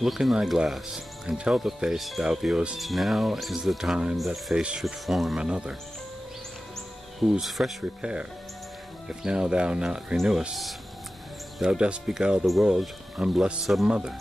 Look in thy glass, and tell the face thou viewest now is the time that face should form another, whose fresh repair, if now thou not renewest, thou dost beguile the world unblessed some mother.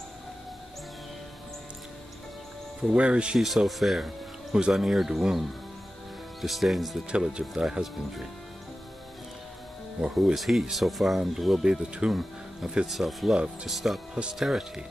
For where is she so fair, whose uneared womb disdains the tillage of thy husbandry? Or who is he so fond will be the tomb of his self-love to stop posterity?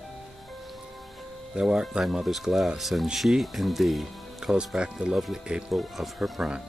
Thou art thy mother's glass, and she in thee calls back the lovely April of her prime.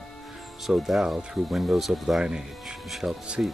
So thou, through windows of thine age, shalt see,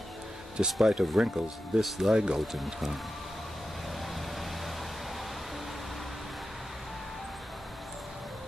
despite of wrinkles, this thy golden time.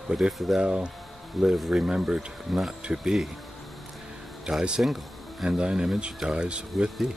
But if thou live remembered not to be, die single, and thine image dies with thee.